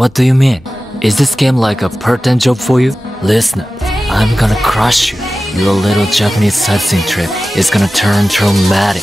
What do you mean? Is this game like a part-time job for you? Listen, I'm gonna crush you. Your little Japanese sightseeing trip is gonna turn traumatic.